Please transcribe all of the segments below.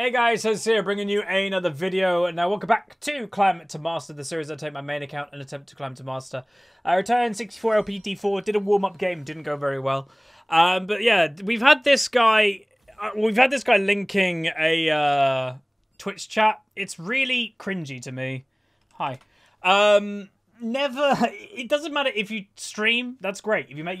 Hey guys, Huz here, bringing you another video. And now, welcome back to Climb to Master, the series I take my main account and attempt to climb to Master. I returned 64 LPT4, did a warm-up game, didn't go very well. Um, but yeah, we've had this guy, uh, we've had this guy linking a uh, Twitch chat. It's really cringy to me. Hi. Um, never, it doesn't matter if you stream, that's great. If you make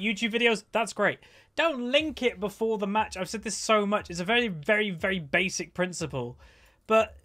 YouTube videos, that's great. Don't link it before the match. I've said this so much. It's a very, very, very basic principle. But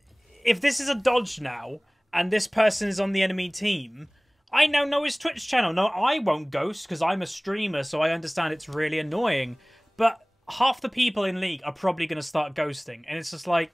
if this is a dodge now, and this person is on the enemy team, I now know his Twitch channel. No, I won't ghost because I'm a streamer, so I understand it's really annoying. But half the people in League are probably going to start ghosting. And it's just like,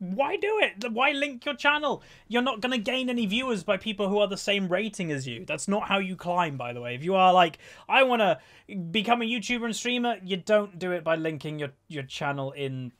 why do it? Why link your channel? You're not going to gain any viewers by people who are the same rating as you. That's not how you climb, by the way. If you are like, I want to become a YouTuber and streamer, you don't do it by linking your, your channel in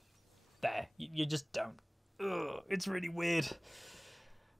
there. You, you just don't. Ugh, it's really weird.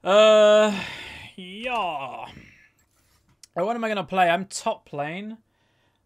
Uh, yeah. What am I going to play? I'm top lane.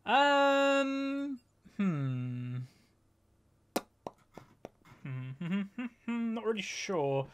Um, hmm. Not really sure.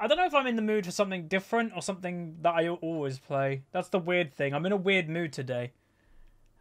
I don't know if I'm in the mood for something different or something that I always play. That's the weird thing. I'm in a weird mood today.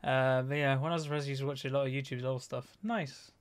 Uh, but yeah, when I was a used to watch a lot of YouTube's old stuff. Nice.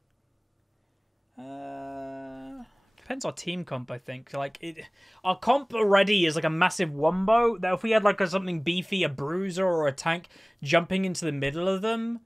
Uh, depends on team comp, I think. Like it, our comp already is like a massive wombo. That if we had like a, something beefy, a bruiser or a tank jumping into the middle of them,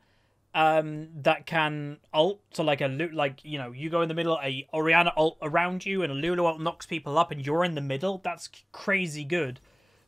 um, that can ult to like a like you know, you go in the middle, a Orianna ult around you, and a Lulu ult knocks people up, and you're in the middle. That's crazy good.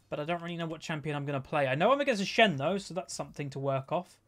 But I don't really know what champion I'm gonna play. I know I'm against a Shen though, so that's something to work off.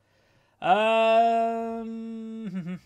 Um,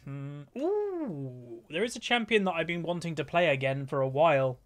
ooh, there is a champion that I've been wanting to play again for a while,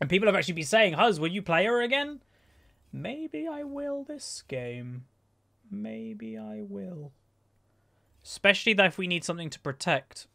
and people have actually been saying, "Huz, will you play her again?" Maybe I will this game. Maybe I will. Especially that if we need something to protect.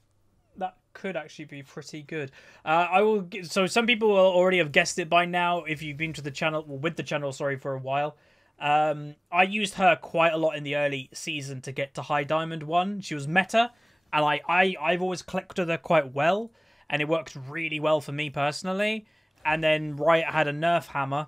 That could actually be pretty good. Uh, I will. So some people will already have guessed it by now. If you've been to the channel, well, with the channel, sorry, for a while. Um, I used her quite a lot in the early season to get to High Diamond One. She was meta, and I, I I've always clicked with her quite well, and it worked really well for me personally. And then Riot had a nerf hammer,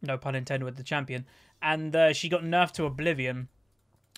no pun intended with the champion, and uh, she got nerfed to Oblivion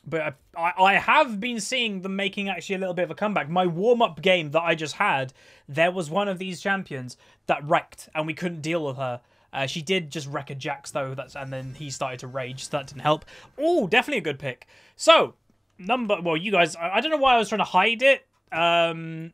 but I, I have been seeing them making actually a little bit of a comeback. My warm up game that I just had, there was one of these champions that wrecked, and we couldn't deal with her. Uh, she did just wreck a Jax though, that's and then he started to rage, so that didn't help. Oh, definitely a good pick. So number, well, you guys, I, I don't know why I was trying to hide it, um,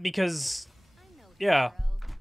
because yeah,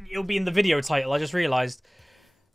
it'll be in the video title. I just realised.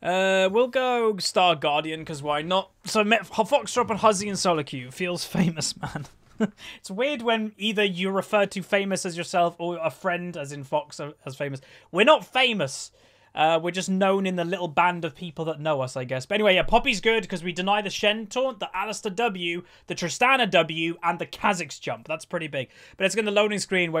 Uh, we'll go Star Guardian, because why not? So, Foxdrop and Huzzy and Solo Queue. Feels famous, man. it's weird when either you refer to famous as yourself or a friend, as in Fox, as famous. We're not famous. Uh, we're just known in the little band of people that know us, I guess. But anyway, yeah, Poppy's good because we deny the Shen taunt, the Alistar W, the Tristana W, and the Kha'Zix jump. That's pretty big. But it's going to the loading screen where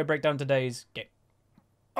I break down today's game.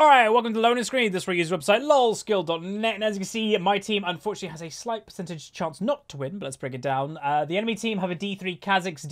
Alright, welcome to Loading Screen, this week's website, lolskill.net, and as you can see, my team unfortunately has a slight percentage chance not to win, but let's break it down. Uh, the enemy team have a D3 Kha'Zix,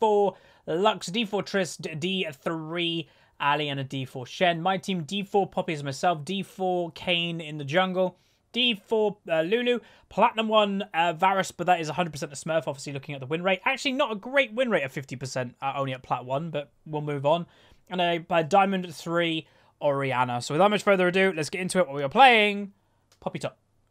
D4 Lux, D4 Trist, D3 Ali, and a D4 Shen. My team, D4 Poppy is myself, D4 Kayn in the jungle, D4 uh, Lulu, Platinum 1 uh, Varus, but that is 100% a Smurf, obviously looking at the win rate. Actually, not a great win rate of 50%, uh, only at Plat 1, but we'll move on. And a, a Diamond 3 Orianna. So without much further ado, let's get into it. What we are playing, Poppy Top.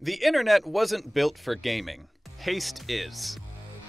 The internet wasn't built for gaming. Haste is.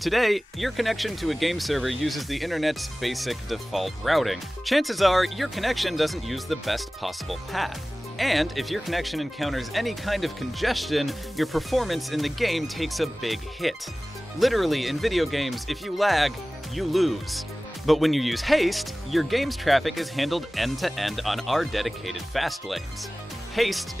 Today, your connection to a game server uses the internet's basic default routing. Chances are, your connection doesn't use the best possible path. And if your connection encounters any kind of congestion, your performance in the game takes a big hit. Literally, in video games, if you lag, you lose. But when you use Haste, your game's traffic is handled end to end on our dedicated fast lanes. Haste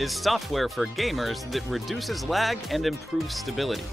is software for gamers that reduces lag and improves stability.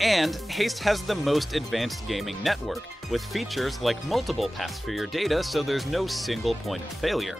And Haste has the most advanced gaming network, with features like multiple paths for your data so there's no single point of failure.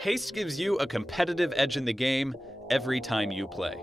Haste gives you a competitive edge in the game every time you play.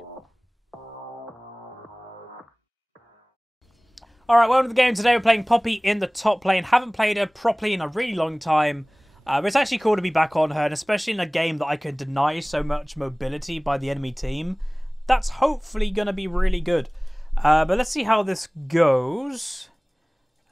Alright, welcome to the game. Today we're playing Poppy in the top lane. Haven't played her properly in a really long time. Uh, it's actually cool to be back on her, and especially in a game that I can deny so much mobility by the enemy team. That's hopefully going to be really good. Uh, but let's see how this goes.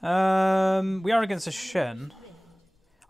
Um, we are against a Shen.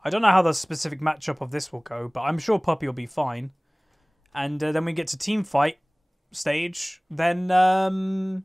I don't know how the specific matchup of this will go, but I'm sure Poppy will be fine. And uh, then we get to team fight stage. Then um,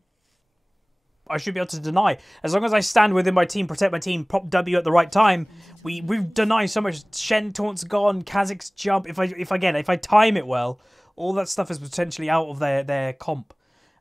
I should be able to deny. As long as I stand within my team, protect my team, prop W at the right time, we we deny so much. Shen taunt's gone, Kha'Zix's jump. If I if again if I time it well, all that stuff is potentially out of their their comp.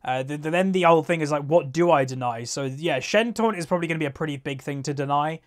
Uh, the, the, then the whole thing is like, what do I deny? So yeah, Shen taunt is probably going to be a pretty big thing to deny.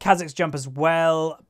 Kha'Zix's jump as well.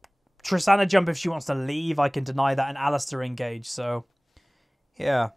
Tristana jump if she wants to leave, I can deny that, and Alistar engage. So yeah.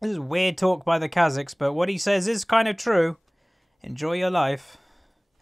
This is weird talk by the Kha'Zix, but what he says is kind of true. Enjoy your life.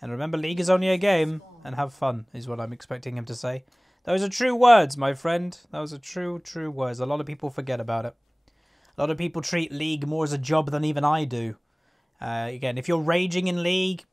And remember, League is only a game, and have fun, is what I'm expecting him to say. Those are true words, my friend. Those are true, true words. A lot of people forget about it. A lot of people treat League more as a job than even I do. Uh, again, if you're raging in League,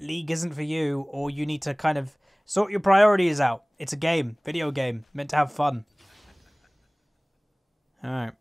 League isn't for you, or you need to kind of sort your priorities out. It's a game, video game, meant to have fun. Alright.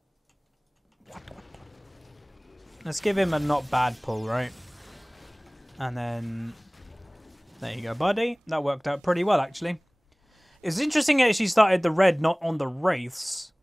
Let's give him a not bad pull, right? And then... There you go, buddy. That worked out pretty well, actually. It's interesting that she started the red not on the Wraiths.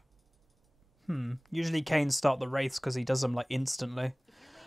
Hmm. Usually Kayn start the Wraiths because he does them, like, instantly.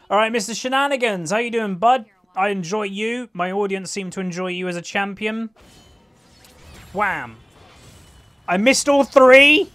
Alright, Mr. Shenanigans. How you doing, bud? I enjoy you. My audience seem to enjoy you as a champion. Wham. I missed all three?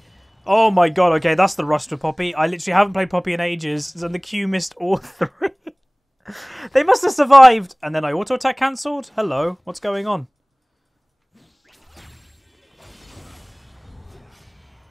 Oh my god, okay, that's the rust with Poppy. I literally haven't played Poppy in ages, and the queue missed all three. They must have survived. And then I auto-attack cancelled? Hello, what's going on?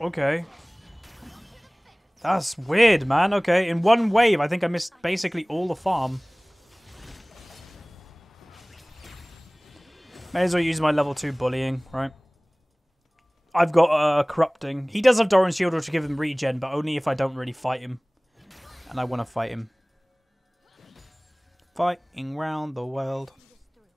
Okay. That's weird, man. Okay, in one wave, I think I missed basically all the farm. May as well use my level 2 bullying, right? I've got uh, Corrupting. He does have Doran's Shield to give him regen, but only if I don't really fight him. And I want to fight him. Fighting round the world.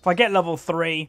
If I get level 3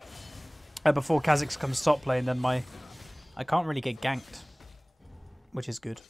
uh, before Kha'Zix comes top lane, then my... I can't really get ganked. Which is good.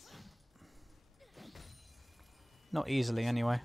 Not easily, anyway.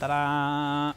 Ta-da!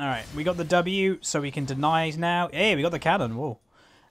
Alright, we got the W, so we can deny now. Hey, we got the cannon. Whoa.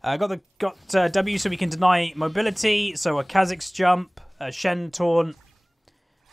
Uh, got the got uh, W so we can deny mobility. So a Kha'Zix jump, a Shen taunt.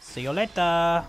See you later.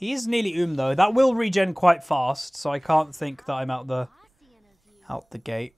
He is nearly um though. That will regen quite fast, so I can't think that I'm out the out the gate.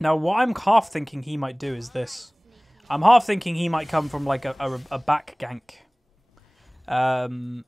Now, what I'm half thinking he might do is this. I'm half thinking he might come from like a, a, a back gank. Um,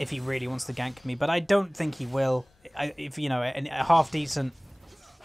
if he really wants to gank me, but I don't think he will. I, if, you know, a, a half decent...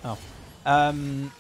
Oh. Um,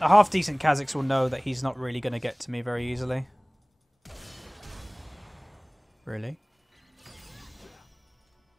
a half decent Kha'Zix will know that he's not really going to get to me very easily. Really?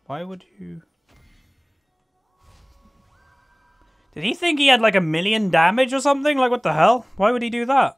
Why would you... Did he think he had like a million damage or something? Like, what the hell? Why would he do that?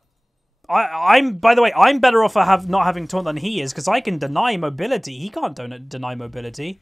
I, I'm, by the way, I'm better off for have, not having taunt than he is because I can deny mobility. He can't don- deny mobility.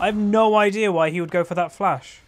I have no idea why he would go for that flash.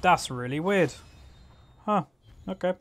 That's really weird. Huh. Okay.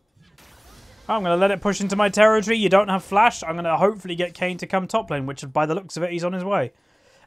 I'm going to let it push into my territory. You don't have flash. I'm going to hopefully get Kayn to come top lane, which by the looks of it, he's on his way.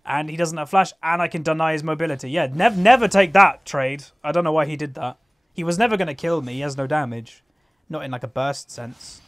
And he doesn't have flash, and I can deny his mobility. Yeah, never, never take that trade. I don't know why he did that. He was never going to kill me. He has no damage. Not in like a burst sense.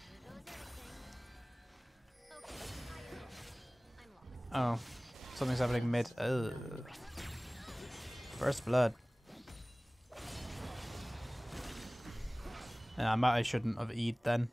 Oh. Something's happening mid. Ugh. First blood. Yeah, I, might, I shouldn't have eat then.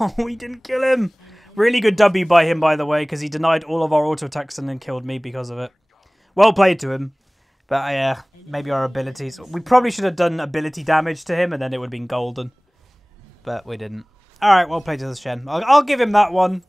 Oh, we didn't kill him. Really good W by him, by the way, because he denied all of our auto attacks and then killed me because of it. Well played to him. But yeah, uh, maybe our abilities. We probably should have done ability damage to him and then it would have been golden. But we didn't. Alright, well played to the Shen. I'll, I'll give him that one.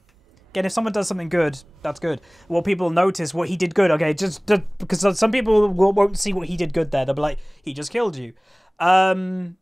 Again, if someone does something good, that's good. Well, people notice what he did good. Okay, just, just because some people will, won't see what he did good there. They'll be like, he just killed you. Um,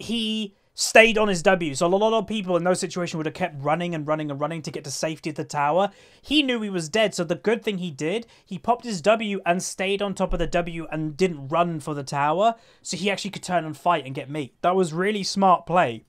he stayed on his W. So a lot of people in those situations would have kept running and running and running to get to safety at the tower. He knew he was dead, so the good thing he did, he popped his W and stayed on top of the W and didn't run for the tower, so he actually could turn and fight and get me. That was really smart play,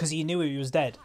because he knew he was dead.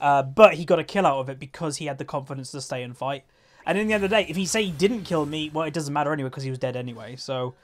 Uh, but he got a kill out of it because he had the confidence to stay and fight. And in the end of the day, if he say he didn't kill me, well, it doesn't matter anyway because he was dead anyway. So,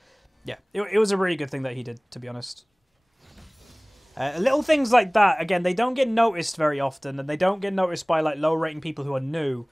yeah, it, it was a really good thing that he did, to be honest. Uh, little things like that, again, they don't get noticed very often, and they don't get noticed by like low rating people who are new.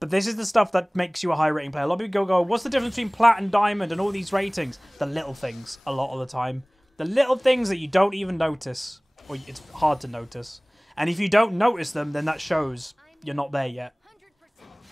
But this is the stuff that makes you a high rating player. A lot of people go, what's the difference between plat and diamond and all these ratings? The little things, a lot of the time. The little things that you don't even notice, or it's hard to notice. And if you don't notice them, then that shows you're not there yet.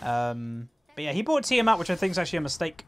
Um, but yeah, he bought Tiamat, which I think is actually a mistake.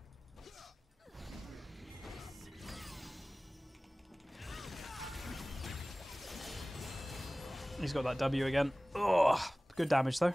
He's got that W again. Ugh, good damage though.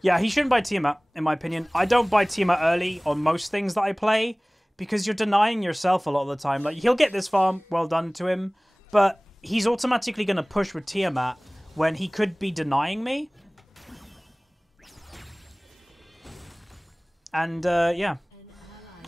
Yeah, he shouldn't buy Tiamat, in my opinion. I don't buy Tiamat early on most things that I play because you're denying yourself a lot of the time. Like, he'll get this farm, well done to him, but he's automatically going to push with Tiamat when he could be denying me. And, uh, yeah.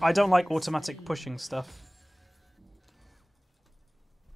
I don't like automatic pushing stuff.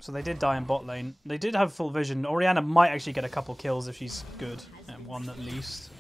So they did die in bot lane. They did have full vision. Orianna might actually get a couple kills if she's good. And one at least.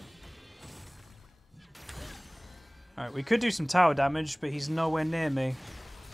Alright, we could do some tower damage, but he's nowhere near me.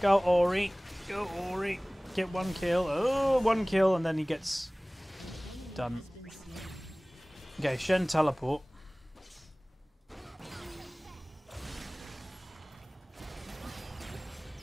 Go, Ori. Go, Ori. Get one kill. Oh, one kill, and then he gets done. Okay, Shen teleport.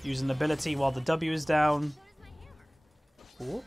Use an ability while the W is down. Ooh.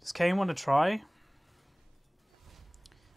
Does Kayn want to try?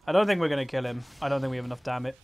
I don't think we're going to kill him. I don't think we have enough damage.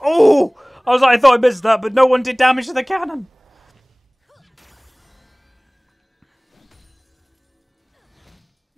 Oh! I was like, I thought I missed that, but no one did damage to the cannon.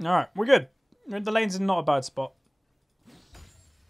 Alright, we're good. The lane's in not a bad spot.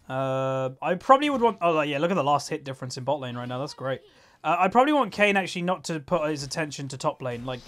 Uh, I probably would want... Oh, yeah, look at the last hit difference in bot lane right now. That's great. Uh, I probably want Kayn actually not to put his attention to top lane. Like,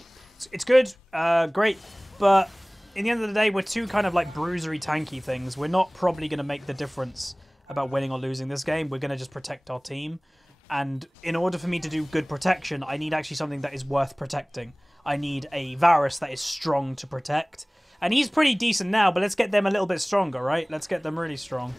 it's, good, uh, great, but in the end of the day, we're two kind of like bruisery tanky things. We're not probably going to make the difference about winning or losing this game. We're going to just protect our team. And in order for me to do good protection, I need actually something that is worth protecting. I need a Varus that is strong to protect. And he's pretty decent now, but let's get them a little bit stronger, right? Let's get them really strong.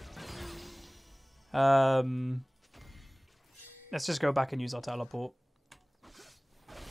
Um, Let's just go back and use our teleport.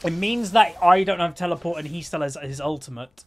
It means that I don't have teleport and he still has his ultimate.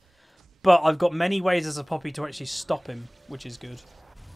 But I've got many ways as a Poppy to actually stop him, which is good.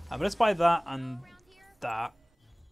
But let's buy that and that.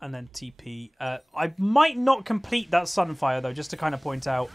And then TP. Uh, I might not complete that Sunfire, though, just to kind of point out.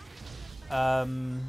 Um,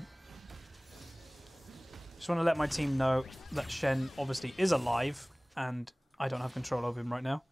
just want to let my team know that Shen obviously is alive. And I don't have control over him right now.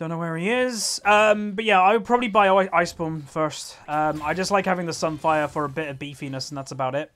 Don't know where he is. Um, but yeah, I would probably buy Iceborn first. Um, I just like having the Sunfire for a bit of beefiness, and that's about it.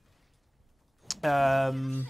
Um,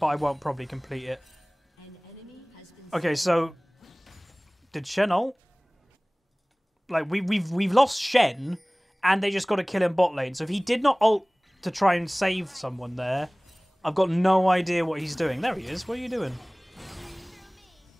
but I won't probably complete it. Okay, so did Shen ult? Like we we've we've lost Shen, and they just got to kill him bot lane. So if he did not ult to try and save someone there, I've got no idea what he's doing. There he is. What are you doing?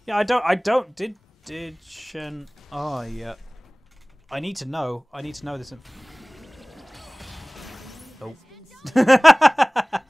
Yeah, I don't. I don't. Did did Shen... Oh, yeah. I need to know. I need to know this. Oh.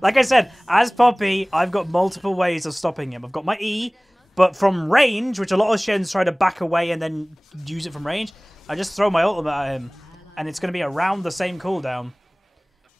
like I said, as Poppy, I've got multiple ways of stopping him. I've got my E, but from range, which a lot of Shens try to back away and then use it from range, I just throw my ultimate at him. And it's going to be around the same cooldown.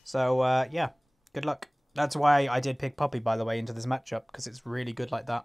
So, uh, yeah. Good luck. That's why I did pick Poppy, by the way, into this matchup, because it's really good like that.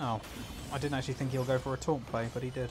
Oh, I didn't actually think he'll go for a taunt play, but he did.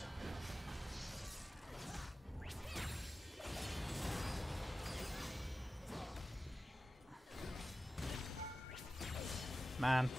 Man.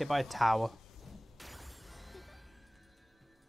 Hit by a tower.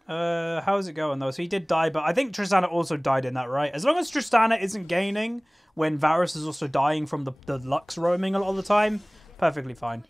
Uh, how's it going though? So he did die, but I think Tristana also died in that, right? As long as Tristana isn't gaining when Varus is also dying from the, the Lux roaming a lot of the time, perfectly fine.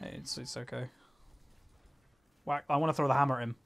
It's, it's okay. Whack. I want to throw the hammer at him.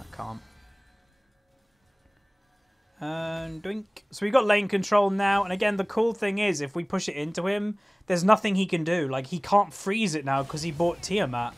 I can't. And doink. So we've got lane control now, and again, the cool thing is, if we push it into him, there's nothing he can do. Like, he can't freeze it now because he bought Tiamat.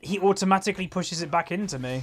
He automatically pushes it back into me.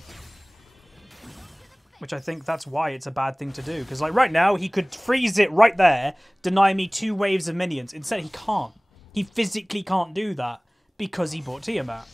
Which I think that's why it's a bad thing to do. Because, like, right now, he could freeze it right there, deny me two waves of minions. Instead, he can't. He physically can't do that because he bought Tiamat.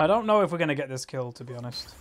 I don't know if we're going to get this kill, to be honest.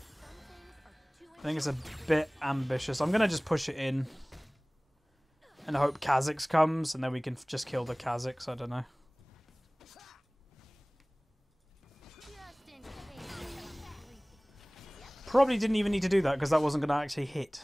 I think it's a bit ambitious. I'm going to just push it in. And hope Kha'Zix comes, and then we can just kill the Kha'Zix. I don't know. Probably didn't even need to do that, because that wasn't going to actually hit.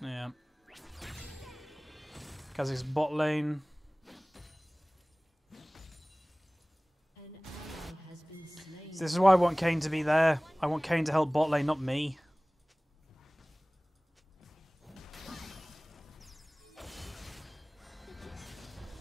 Yeah. Kha'Zix bot lane. This is why I want Kayn to be there. I want Kayn to help bot lane, not me.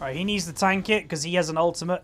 Alright, he needs to tank it because he has an ultimate.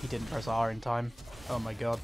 He didn't press R in time. Oh my god.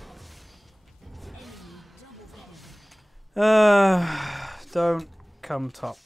Uh, don't come top.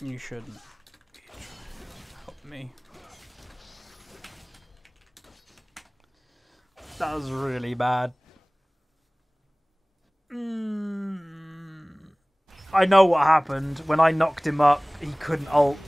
You shouldn't. Help me. That was really bad. Mm. I know what happened. When I knocked him up, he couldn't ult.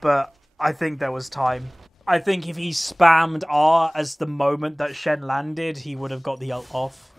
But I think there was time. I think if he spammed R as the moment that Shen landed, he would have got the ult off.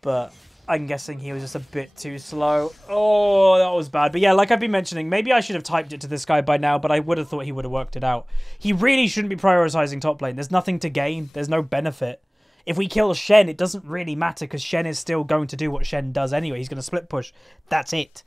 But I'm guessing he was just a bit too slow. Oh, that was bad. But yeah, like I've been mentioning, maybe I should have typed it to this guy by now, but I would have thought he would have worked it out. He really shouldn't be prioritizing top lane. There's nothing to gain. There's no benefit. If we kill Shen, it doesn't really matter because Shen is still going to do what Shen does anyway. He's going to split push. That's it.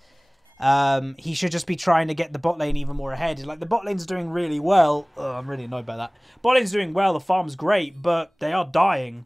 Um, he should just be trying to get the bot lane even more ahead. Like, the bot lane's doing really well. Oh, I'm really annoyed by that. Bot lane's doing well. The farm's great, but they are dying.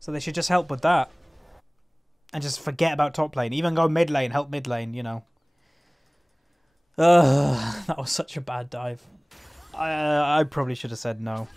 So they should just help with that and just forget about top lane. Even go mid lane, help mid lane, you know. Ugh, that was such a bad dive. I, uh, I probably should have said no.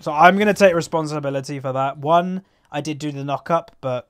So I'm going to take responsibility for that. One, I did do the knock up, but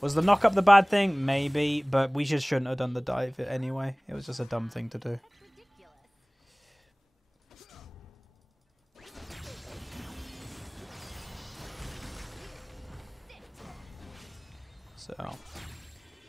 was the knock up the bad thing? Maybe, but we just shouldn't have done the dive anyway. It was just a dumb thing to do. So,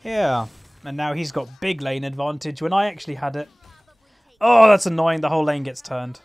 yeah. And now he's got big lane advantage when I actually had it. Oh, that's annoying. The whole lane gets turned.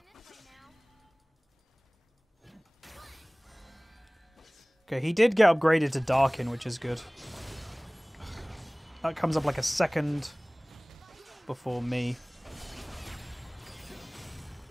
Okay, he did get upgraded to Darkin, which is good. That comes up like a second before me.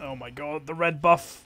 Oh my god, the red buff.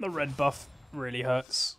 The red buff really hurts.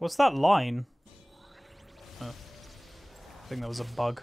What's that line? Oh. I think that was a bug.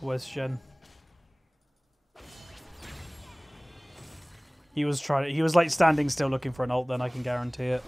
Where's Shen? He was trying. He was like standing still, looking for an ult. Then I can guarantee it.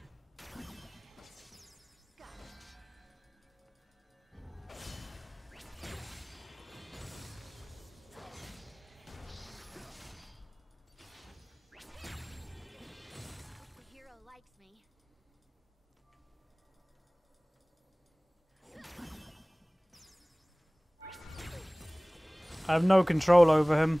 Have no control over him.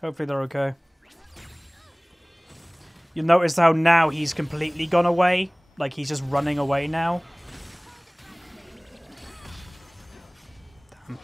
Hopefully they're okay. You'll notice how now he's completely gone away. Like he's just running away now. Damn.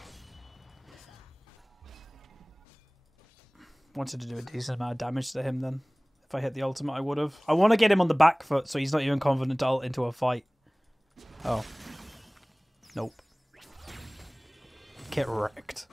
Wanted to do a decent amount of damage to him then. If I hit the ultimate, I would have. I want to get him on the back foot so he's not even confident to ult into a fight. Oh. Nope. Get wrecked.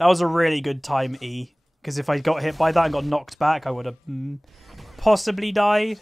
That was a really good time E. Because if I got hit by that and got knocked back, I would have mm, possibly died.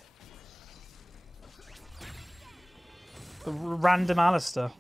Random Alistar.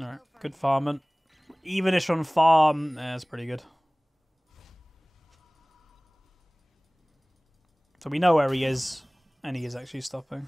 Alright, good farming. Evenish on farm. That's pretty good. So we know where he is, and he is actually stopping.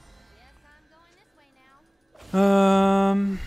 Um,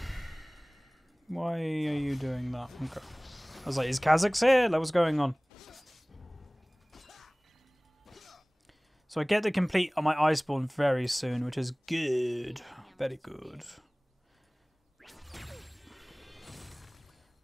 why are you doing that? Okay. I was like, is Kha'Zix here? Like, what's going on? So I get to complete on my Iceborn very soon, which is good. Very good.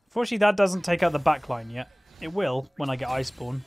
Unfortunately, that doesn't take out the backline yet. It will when I get Iceborn.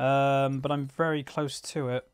Um, but I'm very close to it.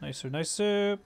nicer, nicer.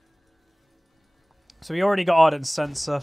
So we already got Ardent Censer.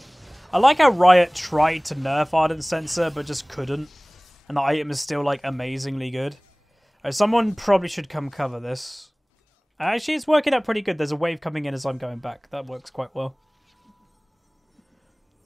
I like how Riot tried to nerf Ardent Censer, but just couldn't. And the item is still, like, amazingly good. Right, someone probably should come cover this. Actually, it's working out pretty good. There's a wave coming in as I'm going back. That works quite well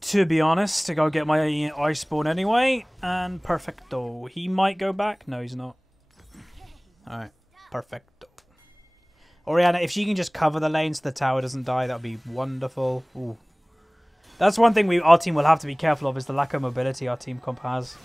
to be honest, to go get my Iceborn anyway. And perfecto. He might go back. No, he's not. Alright. Perfecto. Orianna, if she can just cover the lane so the tower doesn't die, that would be wonderful. Ooh. That's one thing we our team will have to be careful of is the lack of mobility our team comp has.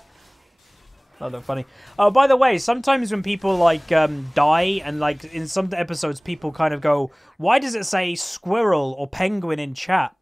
That funny. Oh, by the way, sometimes when people like um, die and like in some episodes, people kind of go, "Why does it say squirrel or penguin in chat?"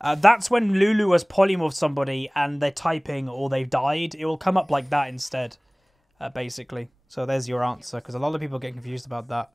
Uh, that's when Lulu has polymorphed somebody and they're typing or they've died. It will come up like that instead, uh, basically. So there's your answer, because a lot of people get confused about that.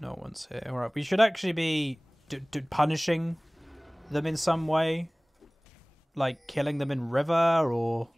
No one's here. All right, we should actually be punishing them in some way, like killing them in river or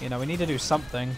you know, we need to do something.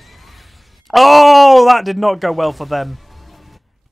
Oh, that did not go well for them.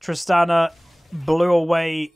Tristana blew away.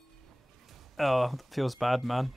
Oh, that feels bad, man.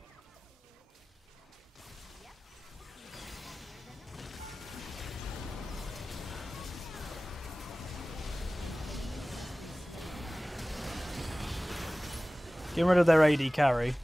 Get rid of their AD carry.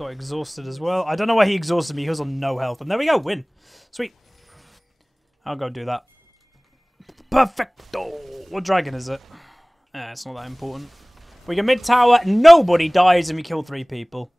Got exhausted as well. I don't know why he exhausted me. He was on no health. And there we go. Win. Sweet. I'll go do that. Perfecto. What dragon is it? Eh, it's not that important. We get mid tower. Nobody dies and we kill three people.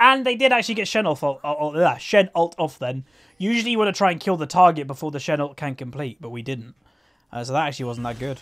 And they did actually get Shen ult, uh, uh, Shen ult off then. Usually you want to try and kill the target before the Shen ult can complete, but we didn't. Uh, so that actually wasn't that good.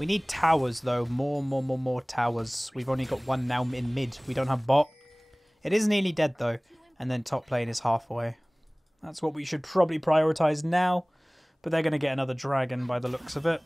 We need towers, though. More, more, more, more towers. We've only got one now in mid. We don't have bot. It is nearly dead, though. And then top lane is halfway. That's what we should probably prioritize now. But they're going to get another dragon by the looks of it.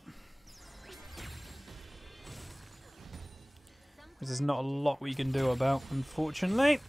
There's not a lot we can do about, unfortunately.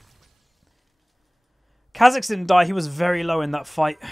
Kha'Zix didn't die. He was very low in that fight.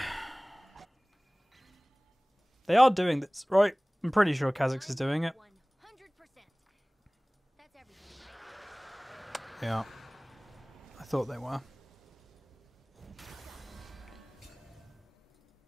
They are doing this, right? I'm pretty sure Kha'Zix is doing it. Yeah. I thought they were.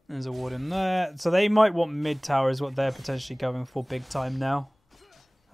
There's a ward in there. So they might want mid tower is what they're potentially going for big time now.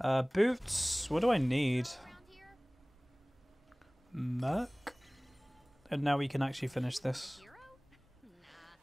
Uh, boots. What do I need? Merc. And now we can actually finish this.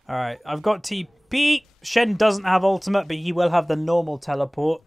Alright, I've got TP. Shen doesn't have ultimate, but he will have the normal teleport.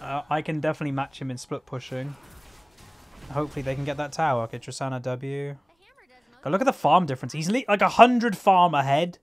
Uh, I can definitely match him in split pushing. Hopefully they can get that tower. Okay, Tristana W. Look at the farm difference. He's like a 100 farm ahead.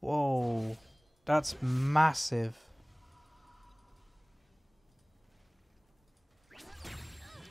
Whoa. That's massive.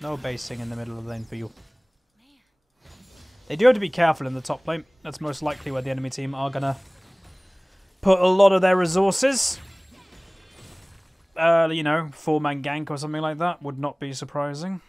No basing in the middle of the lane for you. They do have to be careful in the top lane. That's most likely where the enemy team are going to put a lot of their resources. Uh, you know, four-man gank or something like that would not be surprising.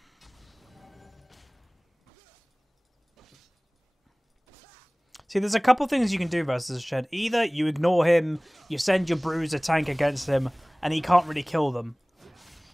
See, there's a couple things you can do versus Shen. Either you ignore him, you send your bruiser tank against him, and he can't really kill them.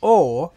Or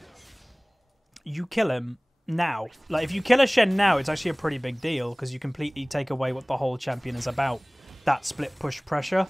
you kill him now. Like, if you kill a Shen now, it's actually a pretty big deal, because you completely take away what the whole champion is about. That split push pressure.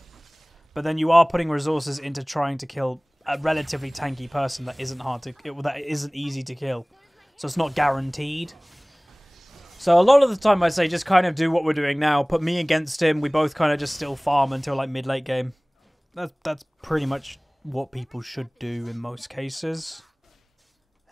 But then you are putting resources into trying to kill a relatively tanky person that isn't hard to... that isn't easy to kill. So it's not guaranteed. So a lot of the time I'd say just kind of do what we're doing now. Put me against him. We both kind of just still farm until like mid-late game. That's, that's pretty much what people should do in most cases.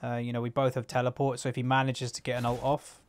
Uh, you know, we both have teleport, so if he manages to get an ult off.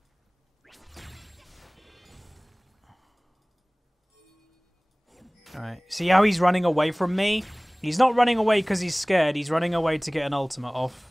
Alright, see how he's running away from me? He's not running away because he's scared, he's running away to get an ultimate off.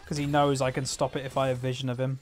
Because he knows I can stop it if I have vision of him.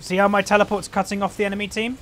See how my teleport's cutting off the enemy team?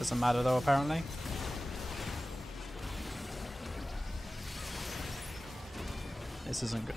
Doesn't matter though, apparently. This isn't good.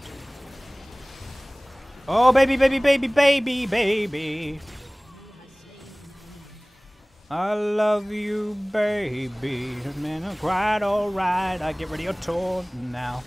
Oh, baby, baby, baby, baby, baby. I love you, baby. Man, I'm quite alright. I get rid of your tour now.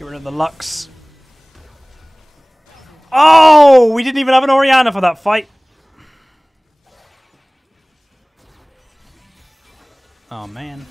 Get rid of the Lux. Oh, we didn't even have an Orianna for that fight. Oh, man.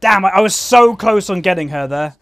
Damn, I was so close on getting her there.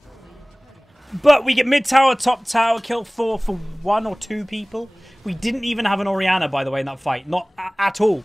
But we get mid tower, top tower, kill four for one or two people. We didn't even have an Orianna, by the way, in that fight. Not at all.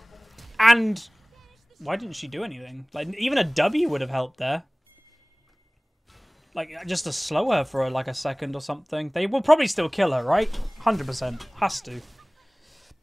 And why didn't she do anything? Like, even a W would have helped there. Like, just to slow her for like a second or something. They will probably still kill her, right? 100%. Has to.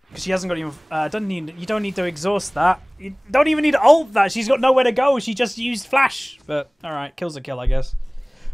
Because she hasn't got even... Uh, doesn't need, you don't need to exhaust that. You don't even need to ult that. She's got nowhere to go. She just used flash. But, alright. Kills a kill, I guess.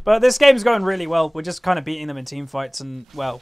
But this game's going really well. We're just kind of beating them in team fights and, well,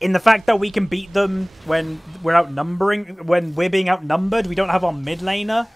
in the fact that we can beat them when we're outnumbering, when we're being outnumbered, we don't have our mid laner,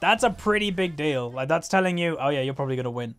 that's a pretty big deal. Like, that's telling you, oh yeah, you're probably going to win.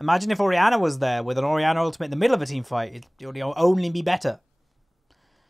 Imagine if Orianna was there with an Orianna ultimate in the middle of a team fight. It would only be better.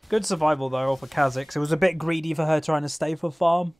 Good survival, though, for Kha'Zix. It was a bit greedy for her trying to stay for farm.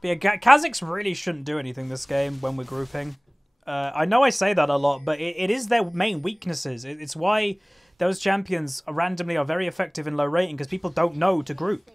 But yeah, Kha'Zix really shouldn't do anything this game when we're grouping. Uh, I know I say that a lot, but it, it is their main weaknesses. It, it's why those champions are randomly are very effective in low rating because people don't know to group.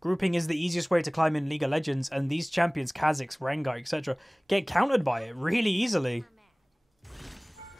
Grouping is the easiest way to climb in League of Legends, and these champions, Kha'Zix, Rengar, etc., get countered by it really easily.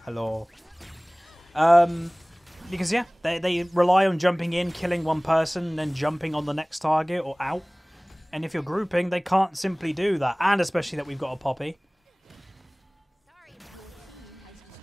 Hello. Um, because, yeah, they, they rely on jumping in, killing one person, then jumping on the next target or out. And if you're grouping, they can't simply do that. And especially that we've got a Poppy.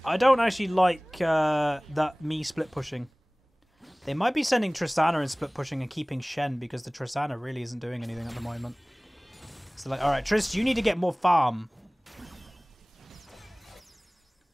I don't actually like uh, that me split pushing. They might be sending Tristana and split pushing and keeping Shen because the Tristana really isn't doing anything at the moment. So like, alright, Trist, you need to get more farm.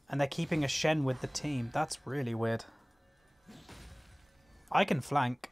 And they're keeping a Shen with the team. That's really weird. I can flank.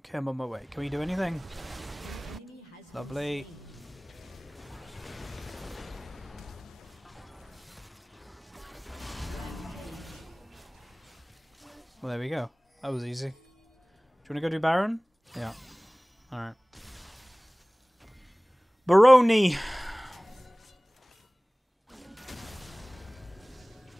Okay, I'm on my way. Can we do anything? Lovely. Well, there we go. That was easy. Do you want to go do Baron? Yeah. Alright. Baroni!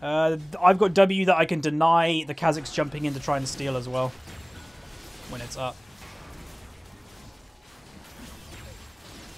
Uh, I've got W that I can deny the Kha'Zix jumping in to try and steal as well. When it's up.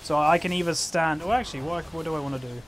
So I can either stand... Oh, actually, what, what do I want to do?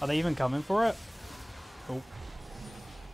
Are they even coming for it? Oh.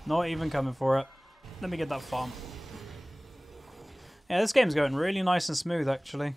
Not even coming for it. Let me get that farm. Yeah, this game's going really nice and smooth, actually.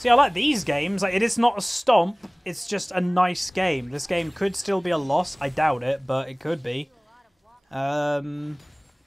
See, I like these games. Like, it is not a stomp. It's just a nice game. This game could still be a loss. I doubt it, but it could be. Um,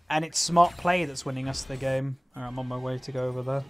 and it's smart play that's winning us the game. Right, I'm on my way to go over there.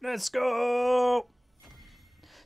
Let's go!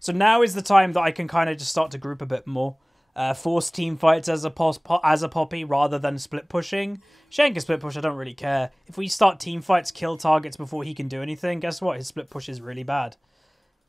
So now is the time that I can kind of just start to group a bit more. Uh, force team fights as a pos- po- as a poppy rather than split pushing. Shen can split push, I don't really care. If we start team fights, kill targets before he can do anything, guess what? His split push is really bad.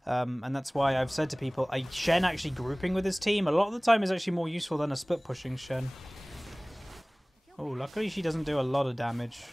Um, and that's why I've said to people, a Shen actually grouping with his team a lot of the time is actually more useful than a split pushing Shen. Oh, luckily she doesn't do a lot of damage.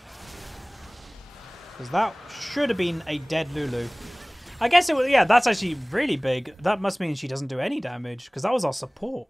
Because that should have been a dead Lulu. I guess it was, yeah, that's actually really big. That must mean she doesn't do any damage, because that was our support.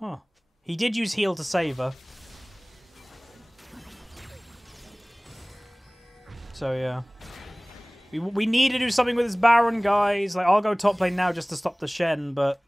Huh. He did use heal to save her. So, yeah. We, we need to do something with this Baron, guys. Like, I'll go top lane now just to stop the Shen, but...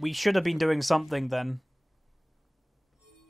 We should have been doing something then.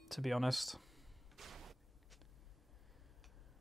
To be honest.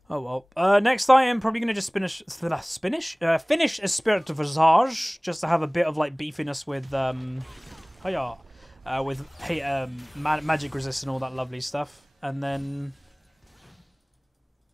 Oh well. Uh, next I am probably going to just finish, finish, uh, finish a Spirit of Visage, just to have a bit of like beefiness with, um, hiya, uh, with hey, um, ma magic resist and all that lovely stuff, and then,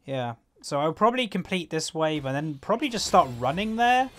yeah. So I'll probably complete this wave and then probably just start running there.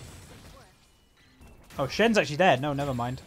Oh, Shen's actually there. No, never mind.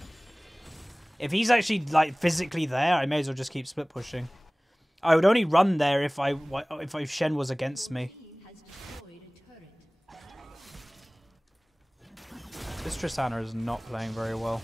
If he's actually like physically there, I may as well just keep split pushing. I would only run there if I if, Shen was against me. This Tristana is not playing very well.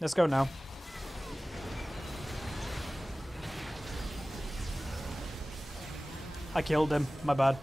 Let's go now. I killed him. My bad.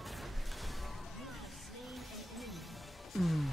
Mm.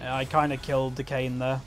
Yeah, I kind of killed the Kayn there.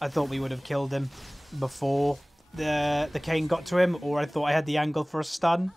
I thought we would have killed him before the the Kayn got to him, or I thought I had the angle for a stun.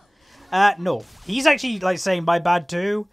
Uh, no. He's actually, like, saying my bad too.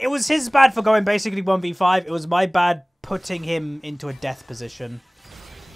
It was his bad for going basically 1v5. It was my bad putting him into a death position.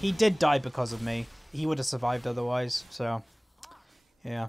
He did die because of me. He would have survived otherwise, so... Yeah.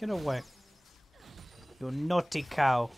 Get away. You naughty cow.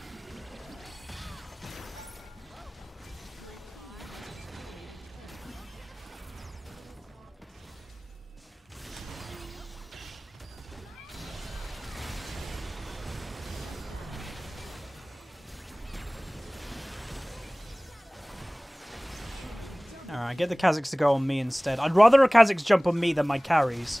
Alright, get the Kha'Zix to go on me instead. I'd rather a Kha'Zix jump on me than my carries.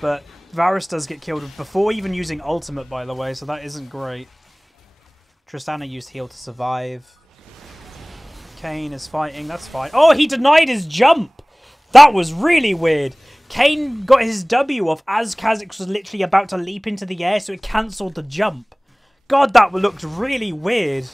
But Varus does get killed before even using ultimate, by the way, so that isn't great. Tristana used heal to survive. Kayn is fighting, that's fine. Oh, he denied his jump! That was really weird. Kayn got his W off as Kha'Zix was literally about to leap into the air, so it cancelled the jump. God, that looked really weird.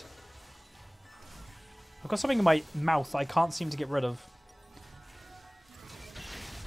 I've got something in my mouth I can't seem to get rid of.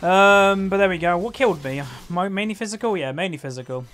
Um, but there we go. What killed me? Mainly physical? Yeah, mainly physical.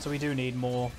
So we do need more.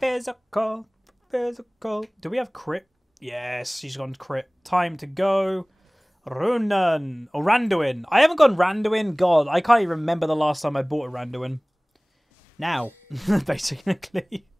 Physical. Physical. Do we have crit? Yes, she's gone crit. Time to go. Runan. Or Randuin. I haven't gone Randuin. God, I can't even remember the last time I bought a Randuin. Now, basically.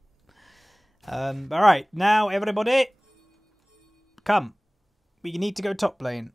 Um, alright, now everybody, come. We need to go top lane.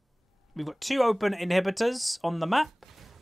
We've got two open inhibitors on the map,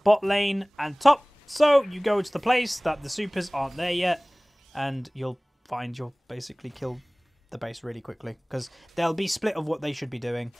bot lane and top. So you go to the place that the supers aren't there yet, and you'll find you'll basically kill the base really quickly because they'll be split of what they should be doing.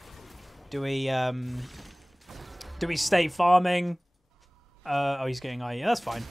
Do we um do we stay farming? Uh, oh, he's getting IE. That's fine.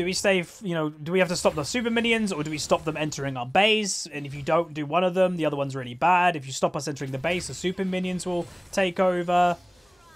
Do we stay, you know, do we have to stop the super minions or do we stop them entering our base? And if you don't do one of them, the other one's really bad. If you stop us entering the base, the super minions will take over.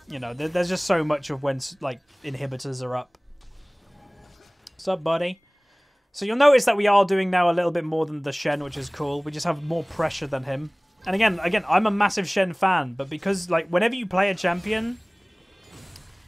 You know, there, there's just so much of when, like, inhibitors are up. What's up, buddy? So you'll notice that we are doing now a little bit more than the Shen, which is cool. We just have more pressure than him. And again, again, I'm a massive Shen fan, but because, like, whenever you play a champion,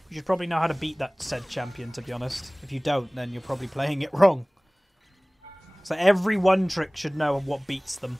you should probably know how to beat that said champion, to be honest. If you don't, then you're probably playing it wrong. So every one trick should know what beats them.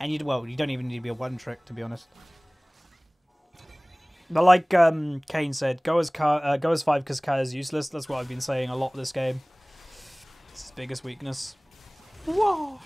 And you well, you don't even need to be a one trick, to be honest. But like um, Kayn said, go as uh, go as five because Kai is useless. That's what I've been saying a lot this game. It's his biggest weakness. Whoa!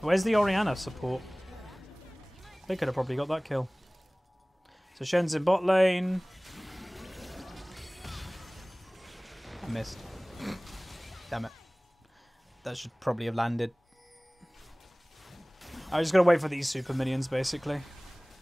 Where's the Orianna support? They could have probably got that kill. So Shen's in bot lane. I missed. Damn it. That should probably have landed. I'm just going to wait for these super minions, basically.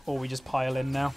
Or we just pile in now.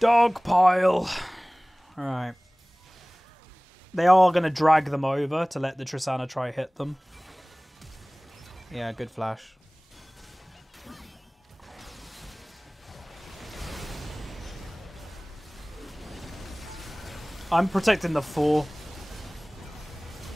Dog pile. Alright. They are going to drag them over to let the Tristana try hit them. Yeah, good flash. I'm protecting the four.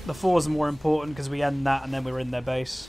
The four is more important because we end that and then we're in their base.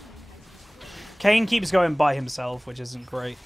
Kayn keeps going by himself, which isn't great.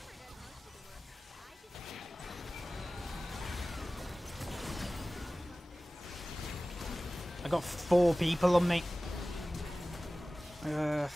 I got four people on me. Uh,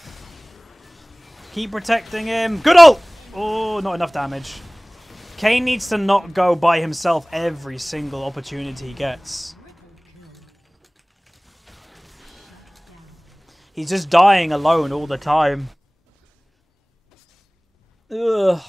keep protecting him. Good ult! Oh, not enough damage. Kayn needs to not go by himself every single opportunity he gets. He's just dying alone all the time. Ugh.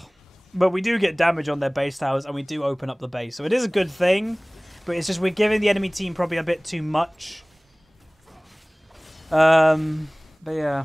But we do get damage on their base towers and we do open up the base. So it is a good thing. But it's just we're giving the enemy team probably a bit too much. Um, but yeah.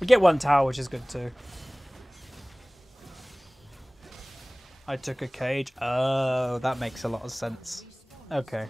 We get one tower, which is good too. I took a cage. Oh, that makes a lot of sense. Okay.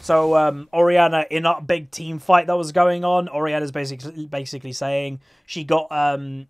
So um, Orianna in a big team fight that was going on, Orianna's basically basically saying she got um,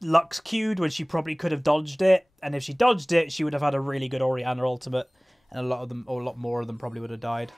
Lux queued when she probably could have dodged it, and if she dodged it, she would have had a really good Orianna ultimate, and a lot of them, or a lot more of them, probably would have died.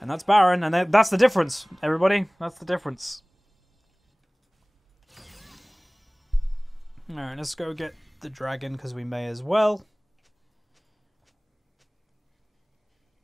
And that's Baron, and that's the difference, everybody. That's the difference. Alright, let's go get the dragon, because we may as well.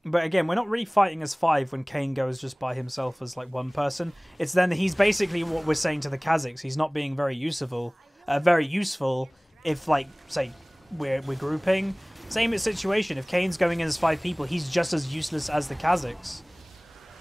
But again, we're not really fighting as five when Kayn goes just by himself as like one person. It's then he's basically what we're saying to the Kha'Zix. He's not being very useful, uh, very useful if like say we're we're grouping. Same situation. If Kayn's going in as five people, he's just as useless as the Kha'Zix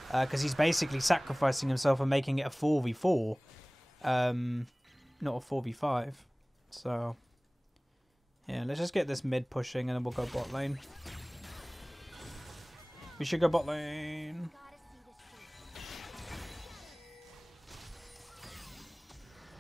because uh, he's basically sacrificing himself and making it a four v four, um, not a four v five. So yeah, let's just get this mid pushing and then we'll go bot lane. We should go bot lane.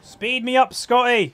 Speed me up, Scotty!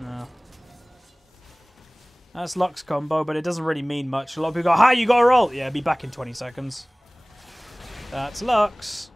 No. That's Lux combo, but it doesn't really mean much. A lot of people go, hi, you got a roll! Yeah, be back in 20 seconds. That's Lux.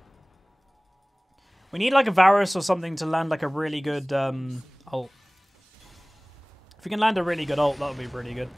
We need like a Varus or something to land like a really good um. If we can land a really good ult, that would be really good.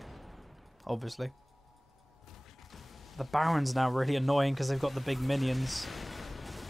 Obviously. The Baron's now really annoying because they've got the big minions.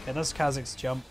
Okay, that's Kha'Zix jump.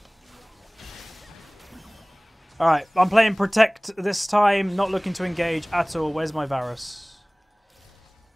Alright, I'm playing Protect this time. Not looking to engage at all. Where's my Varus?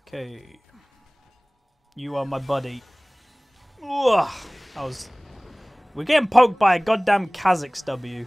Okay. You are my buddy. Ugh. I was... We're getting poked by a goddamn Kha'Zix W.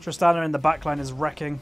Tristana in the backline is wrecking.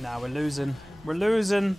Now we're losing. We're losing.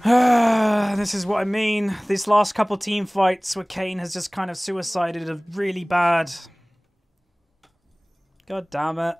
this is what I mean. These last couple team fights where Kayn has just kind of suicided are really bad. God damn it.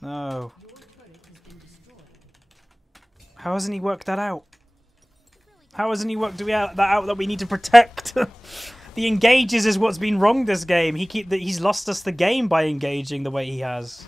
No. How hasn't he worked that out? How hasn't he worked that out that we need to protect? the engages is what's been wrong this game. He keep he's lost us the game by engaging the way he has.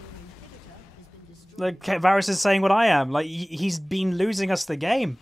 Like Varus is saying what I am. Like he's been losing us the game.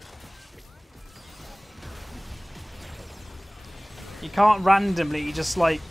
You can't randomly just like.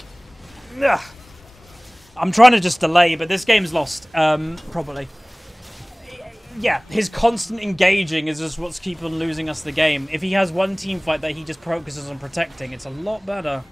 Ugh. I'm trying to just delay, but this game's lost. Um, probably yeah, his constant engaging is just what's keeping losing us the game. If he has one team fight that he just focuses on protecting, it's a lot better.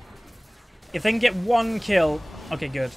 If they can get one kill... Okay, good.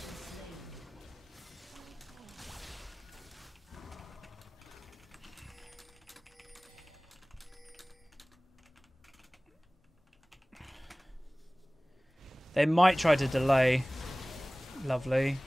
They might try to delay. Lovely.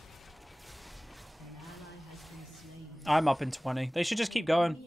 I'm up in 20. They should just keep going.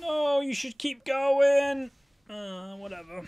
No, you should keep going. Uh, whatever.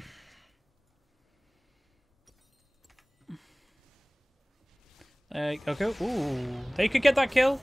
They, okay. Ooh. They could get that kill.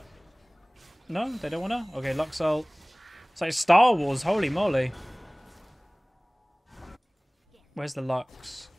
No, they don't want to? Okay, Luxel. It's like Star Wars. Holy moly. Where's the Lux?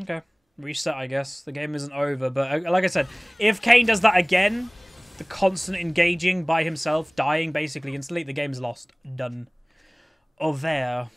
Okay. Reset, I guess. The game isn't over. But uh, like I said, if Kayn does that again, the constant engaging by himself, dying basically instantly, the game's lost. Done. Over.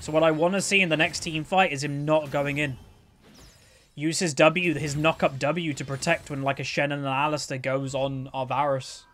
So what I want to see in the next team fight is him not going in. Use his W, his knock-up W to protect when like a Shen and an Alistar goes on our Varus.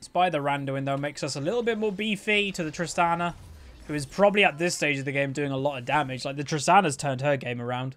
Spy the Randuin though makes us a little bit more beefy to the Tristana, who is probably at this stage of the game doing a lot of damage. Like the Tristana's turned her game around.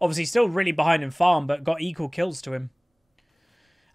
Obviously still really behind in farm, but got equal kills to him.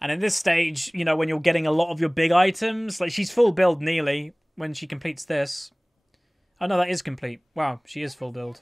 And in this stage, you know, when you're getting a lot of your big items, like she's full build nearly when she completes this. Oh no, that is complete. Wow, she is full build.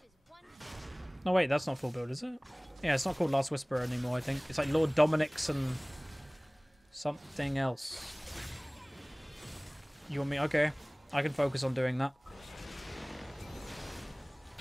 No, wait, that's not full build, is it? Yeah, it's not called Last Whisper anymore, I think. It's like Lord Dominik's and something else. You want me? Okay. I can focus on doing that.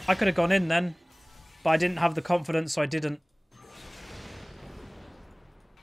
I could have gone in then, but I didn't have the confidence, so I didn't.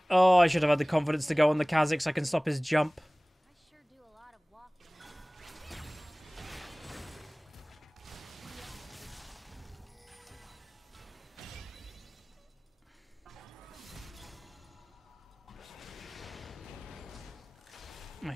Oh, I should have had the confidence to go on the Kha'Zix. I can stop his jump.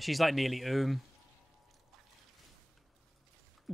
She's like nearly oom.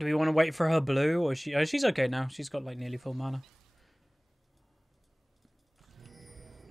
Do we want to wait for her blue or she? Oh, she's okay now. She's got like nearly full mana.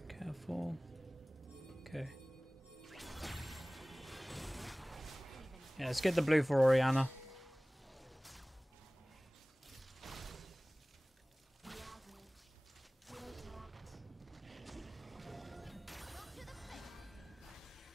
Careful. Okay. Yeah, let's get the blue for Orianna.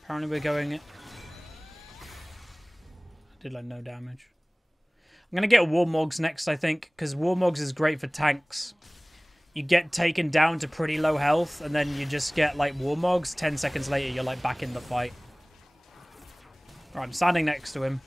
Apparently we're going it. Did like no damage. I'm going to get Warmogs next, I think, because Warmogs is great for tanks. You get taken down to pretty low health, and then you just get, like, Warmogs. Ten seconds later, you're, like, back in the fight. Right, I'm standing next to him.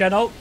Ult.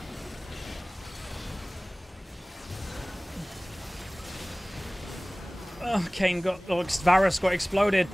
Oh, Kayn got... Oh, Varus got exploded.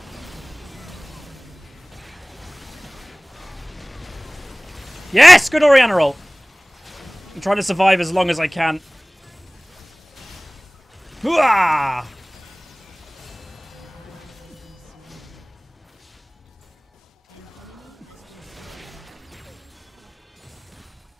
Yes! Good Orianna roll. I'm trying to survive as long as I can. Hooah!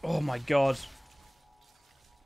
Oh my god.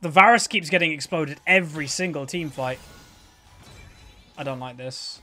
The Varus keeps getting exploded every single team fight. I don't like this.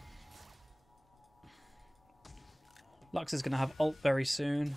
Lux is going to have ult very soon.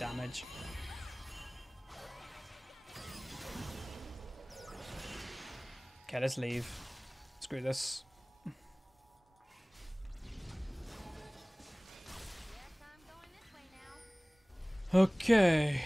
Damage. Okay, let's leave. Screw this. Okay.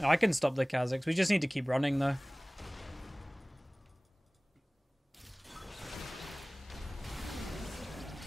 I can stop the Kha'Zix. We just need to keep running, though.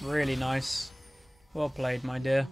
Really nice. Well played, my dear.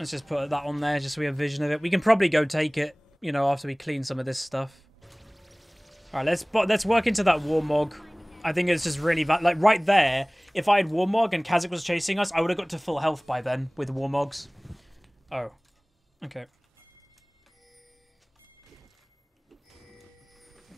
Let's just put that on there just so we have vision of it. We can probably go take it, you know, after we clean some of this stuff. All right, let's let's work into that Warmog. I think it's just really like right there. If I had Warmog and Kha'Zix was chasing us, I would have got to full health by then with Warmogs. Oh, okay.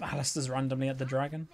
Alistar's randomly at the dragon.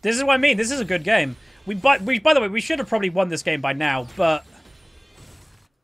This is what I mean. This is a good game. We, by, we, by the way, we should have probably won this game by now, but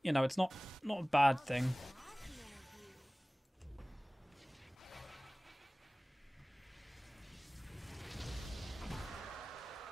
you know, it's not not a bad thing.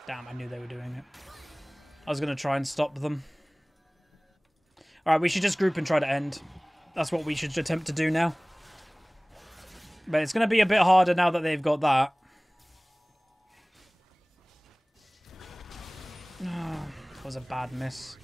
Damn, I knew they were doing it. I was going to try and stop them. Alright, we should just group and try to end. That's what we should attempt to do now. But it's going to be a bit harder now that they've got that. Oh, was a bad miss.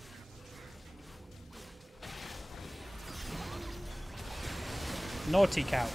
Naughty cow.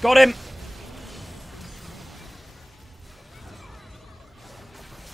Got him!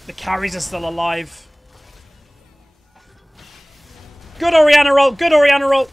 The carries are still alive. Good Orianna roll! Good Orianna roll!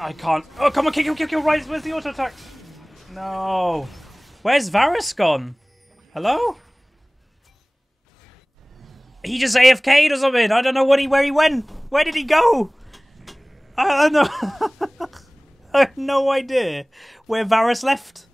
I can't. Oh, come on, kick, kill, kill, kill, right. Where's the auto attack? No. Where's Varus gone? Hello? He just AFK'd or something. I don't know what he, where he went. Where did he go? I don't know. I have no idea where Varus left.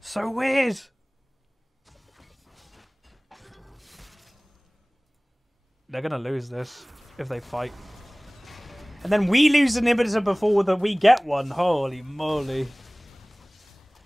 So weird. They're going to lose this if they fight. And then we lose an inhibitor before that we get one. Holy moly.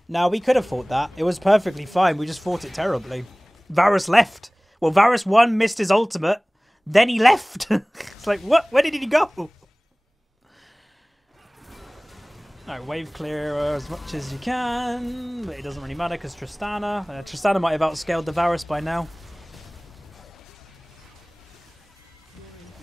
Now, we could have fought that. It was perfectly fine. We just fought it terribly. Varus left. Well, Varus 1 missed his ultimate. Then he left. it's like, what? Where did he go? Alright, wave clear as much as you can. But it doesn't really matter because Tristana. Uh, Tristana might have outscaled the Varus by now.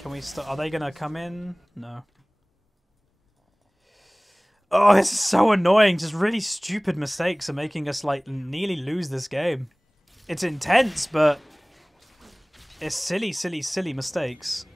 Can we start? Are they going to come in? No. Oh, this is so annoying. Just really stupid mistakes are making us, like, nearly lose this game. It's intense, but... It's silly, silly, silly mistakes.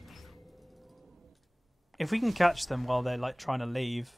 If we can catch them while they're, like, trying to leave.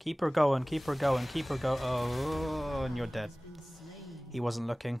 Keep her going, keep her going, keep her going. Oh, and you're dead. He wasn't looking.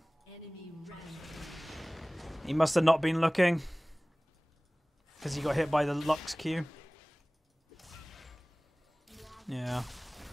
He must have not been looking. Because he got hit by the Lux Q. Yeah.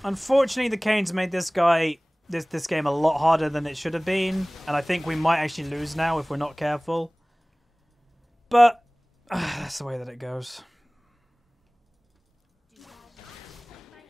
Unfortunately, the Kayn's made this guy, this, this game a lot harder than it should have been. And I think we might actually lose now if we're not careful. But, uh, that's the way that it goes.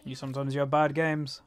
You sometimes you have bad games.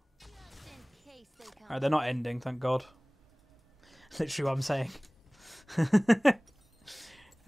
Alright, they're not ending, thank God. Literally what I'm saying.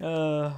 uh...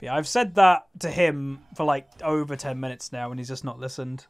yeah, I've said that to him for like over 10 minutes now and he's just not listened.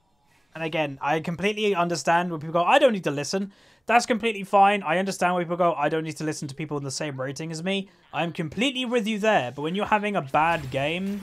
And again, I completely understand when people go, I don't need to listen. That's completely fine. I understand when people go, I don't need to listen to people in the same rating as me. I'm completely with you there. But when you're having a bad game,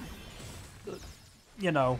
you know,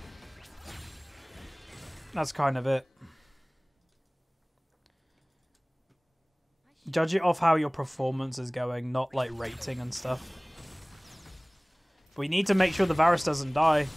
that's kind of it. Judge it off how your performance is going, not like rating and stuff. We need to make sure the Varus doesn't die.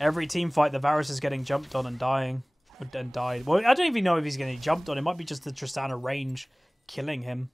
Every team fight, the Varus is getting jumped on and dying. And died. Well, I don't even know if he's getting jumped on. It might be just the Tristana range killing him.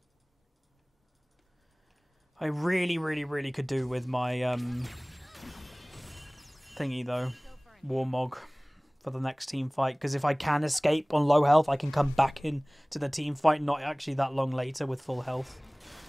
I really, really, really could do with my um, thingy, though. Warmog for the next team fight. Because if I can escape on low health, I can come back in to the team fight not actually that long later with full health.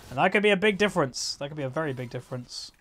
And that could be a big difference. That could be a very big difference.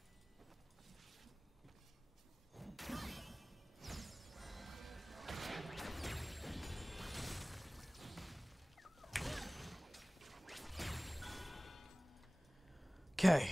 Okay,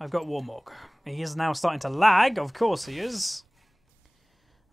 I've got Warmog. He is now starting to lag, of course he is.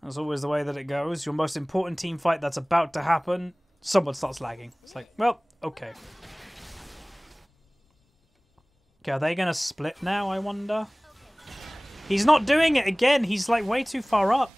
That's always the way that it goes. Your most important team fight that's about to happen, someone starts lagging. It's like, well, okay. Okay, are they going to split now, I wonder? He's not doing it again. He's like way too far up.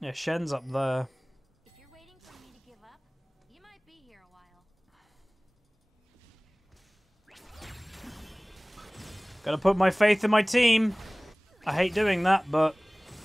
Yeah, Shen's up there. Gotta put my faith in my team. I hate doing that, but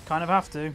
kind of have to.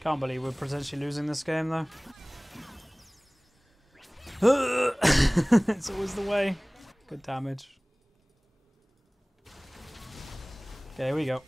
Can't believe we're potentially losing this game, though. it's always the way. Good damage. Okay, here we go.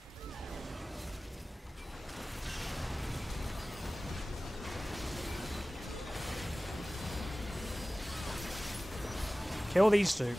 Kill these two.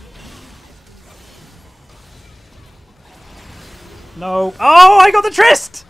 No. Oh, I got the Trist!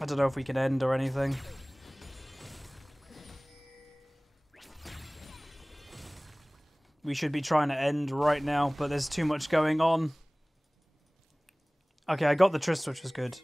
I don't know if we can end or anything. We should be trying to end right now, but there's too much going on. Okay, I got the Trist, which was good.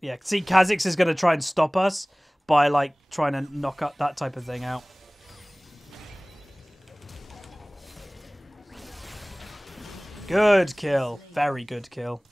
Yeah, see, Kha'Zix is going to try and stop us by, like, trying to knock up that type of thing out. Good kill. Very good kill.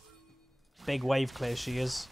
Big wave clear she is.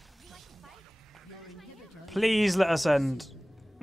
Please let us end.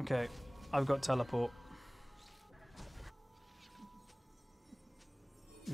Okay, I've got teleport.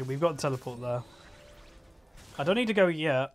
We've got the teleport there. I don't need to go yet.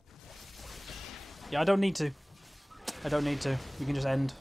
Yeah, I don't need to. I don't need to. We can just end.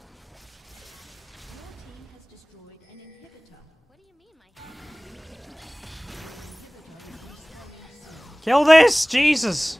Kill this! Jesus!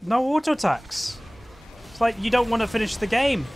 No auto attacks. It's like you don't want to finish the game.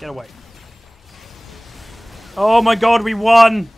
Get away. Oh my god, we won!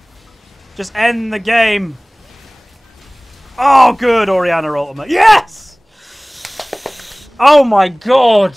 Just end the game. Oh, good, Orianna Ultimate. Yes! Oh my god.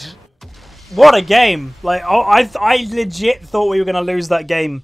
What a game. Like, oh, I, I legit thought we were going to lose that game.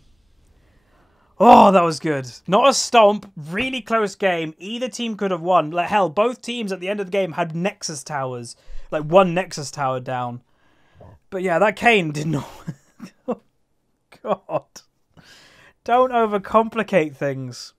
Oh, that was good. Not a stomp. Really close game. Either team could have won. Like, hell, both teams at the end of the game had Nexus towers. Like, one Nexus tower down. But yeah, that Kayn did not... God. Don't overcomplicate things.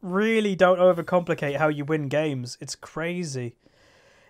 Really don't overcomplicate how you win games. It's crazy.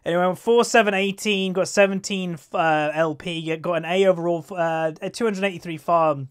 Anyway, 4 7 18, got 17 uh, LP, got an A overall, uh, 283 farm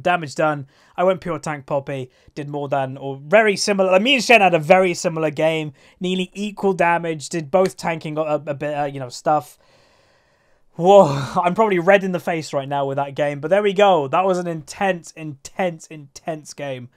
damage done. I went pure tank Poppy, did more than, or very similar. Me and Shen had a very similar game, nearly equal damage, did both tanking a, a bit, uh, you know, stuff. Whoa, I'm probably red in the face right now with that game, but there we go. That was an intense, intense, intense game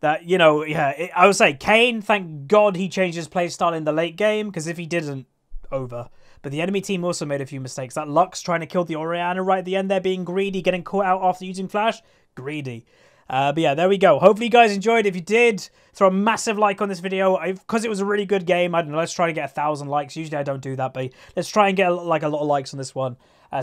that you know, yeah, it, I would say Kayn, Thank God he changed his playstyle in the late game because if he didn't, over. But the enemy team also made a few mistakes. That Lux trying to kill the Orianna right at the end there, being greedy, getting caught out after using flash, greedy. Uh, but yeah, there we go. Hopefully you guys enjoyed. If you did, throw a massive like on this video. Because it was a really good game, I don't know, let's try to get a thousand likes. Usually I don't do that, but let's try and get like a lot of likes on this one. Uh,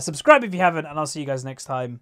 subscribe if you haven't, and I'll see you guys next time.